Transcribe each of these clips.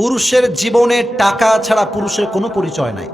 পুরুষের জীবনে টাকা ছাড়া পুরুষের কোনো পরিচয় নাই।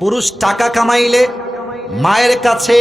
পুরুষ টাকা কামাইলে মায়ের কাছে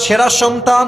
সেরা সন্তান,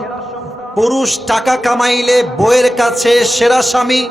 পুরুষ টাকা কামাইলে বইয়ের কাছে সেরা স্বামী,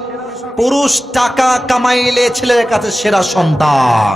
পুরুষ টাকা কামাইলে ছেলের কাছে সেরা সন্তান।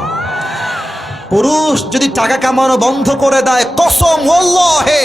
পুরুষ যদি টাকা কামানো বন্ধ করে দেয়, কসম হে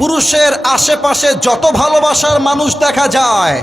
পুরুষের আশেপাশে যত ভালোবাসার মানুষ দেখা যায়,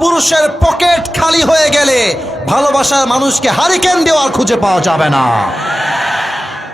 পুরুষের পকেট খালি হয়ে গেলে ভালোবাসার মানুষকে হারিকেন দেওয়ার খুঁজে পাওয়া যাবে না।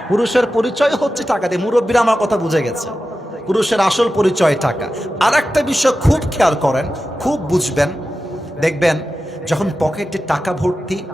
পুরুষের পরিচয় হচ্ছে টাকা দিয়ে। মুরব্বীরা আমার কথা বুঝে গেছে। পুরুষের আসল পরিচয় টাকা। আর একটা বিষয় খুব খেয়াল করেন, খুব বুঝবেন। দেখবেন, যখন পকেটে টাকা ভর্তি,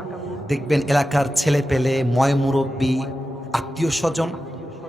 দেখবেন এলাকার ছেলে পেলে, ময় মুরব্বী, আত্মীয় স্বজন,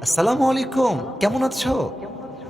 আসসালামু আলাইকুম, কেমন আছো?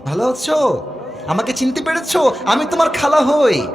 ভালো আছো? আমাকে চিনতে পেরেছ? আমি তোমার খালা হই।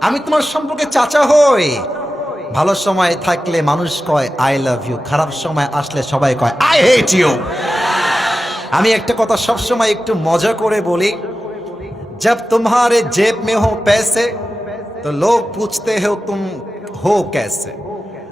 আমি তোমার সম্পর্কে চাচা হই। ভালো সময় থাকলে মানুষ কয় আই লাভ ইউ খারাপ সময় আসলে সবাই কয় আই হেট ইউ আমি একটা কথা সবসময় একটু মজা করে বলি जब तुम्हारे जेब में हो पैसे तो लोग पूछते हो तुम हो कैसे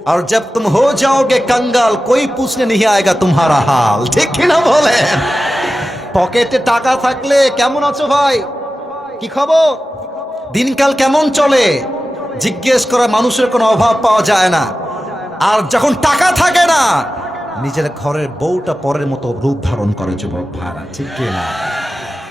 और जब तुम हो जाओगे कंगाल कोई पूछने नहीं आएगा तुम्हारा हाल ঠিক কিনা বলেন পকেটে টাকা থাকলে কেমন আছো ভাই কি খবর দিনকাল কেমন চলে জিজ্ঞেস করা মানুষের কোনো অভাব পাওয়া যায় না। আর যখন টাকা থাকে না, নিজের ঘরের বউটা পরের মতো রূপ ধারণ করে, যুবক ভাইরা ঠিক না?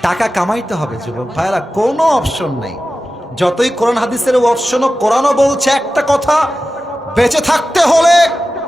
টাকা কামাইতে হবে, যুবক ভাইরা কোনো অপশন নেই। যতই কোরআন হাদিসের অপশনও কোরআনও বলছে একটা কথা, বেঁচে থাকতে হলে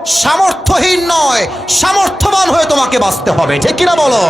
সামর্থ্যহীন নয়, সামর্থ্যবান হয়ে তোমাকে বাঁচতে হবে, ঠিক কিনা বলো?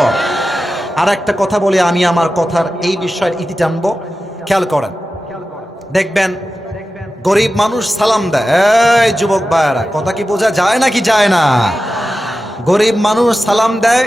আর একটা কথা বলে, আমি আমার কথার এই বিষয়ের ইতি টানবো। খেয়াল করেন। দেখবেন গরিব মানুষ সালাম দেয়, এই যুবক ভাইয়ারা, কথা কি বোঝা যায় নাকি যায় না? গরিব মানুষ সালাম দেয়,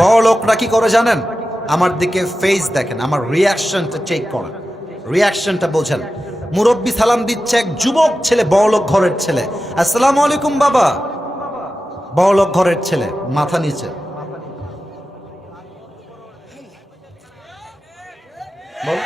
বড় লোকরা কি করে জানেন? আমার দিকে ফেস দেখেন, আমার রিয়াকশনটা চেক করেন। রিয়াকশনটা বোঝেন। মুরব্বী সালাম দিচ্ছে এক যুবক ছেলে বড়লোক ঘরের ছেলে। আসসালামু আলাইকুম বাবা। বড়লোক ঘরের ছেলে, মাথা নিচে। বল।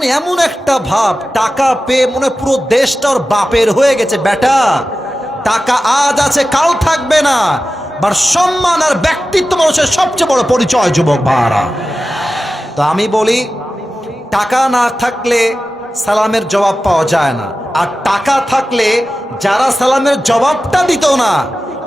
মানে এমন একটা ভাব, টাকা পেয়ে মনে পুরো দেশটার বাপের হয়ে গেছে, বেটা। টাকা আজ আছে, কাল থাকবে না। বার সম্মান আর ব্যক্তিত্ব মানুষের সবচেয়ে বড় পরিচয়, যুবক ভাড়া তো আমি বলি, টাকা না থাকলে সালামের জবাব পাওয়া যায় না। আর টাকা থাকলে যারা সালামের জবাবটা দিত না,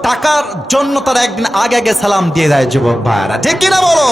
টাকার জন্য তারা একদিন আগে আগে সালাম দিয়ে দেয়, যুবক ভাইরা। ঠিক কিনা বলো?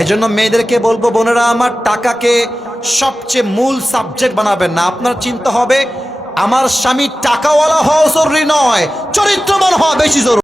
এই জন্য মেয়েদেরকে বলব, বোনেরা, আমার টাকাকে সবচেয়ে মূল সাবজেক্ট বানাবেন না। আপনার চিন্তা হবে, আমার স্বামী টাকাওয়ালা হওয়া জরুরি নয়, চরিত্রবান হওয়া বেশি জরুরি।